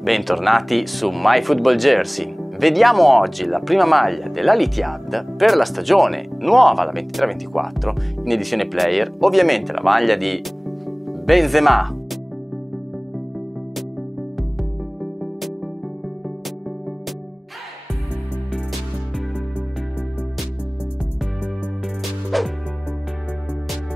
Bentornati su My Football Jersey. Vediamo oggi la prima maglia dell'Alitiad per la stagione nuova, la 23-24, in edizione player, ovviamente la maglia di Benzema,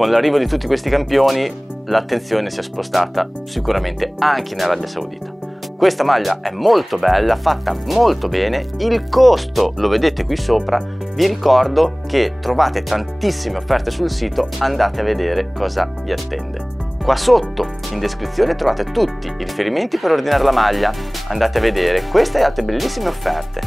Con l'arrivo di tutti questi campioni l'attenzione si è spostata sicuramente anche in Arabia Saudita. Questa maglia è molto bella, fatta molto bene, il costo lo vedete qui sopra, vi ricordo che trovate tantissime offerte sul sito, andate a vedere cosa vi attende. Qua sotto in descrizione trovate tutti i riferimenti per ordinare la maglia, andate a vedere queste e altre bellissime offerte.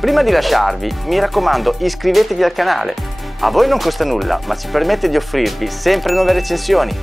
Prima di lasciarvi mi raccomando iscrivetevi al canale a voi non costa nulla, ma ci permette di offrirvi sempre nuove recensioni.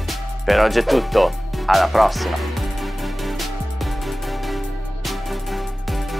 Per oggi è tutto, alla prossima!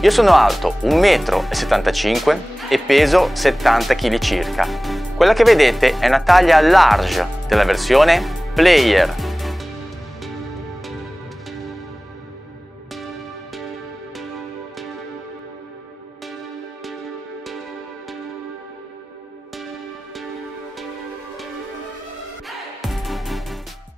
Io sono alto 1,75 m e peso 70 kg circa. Quella che vedete è una taglia large della versione Player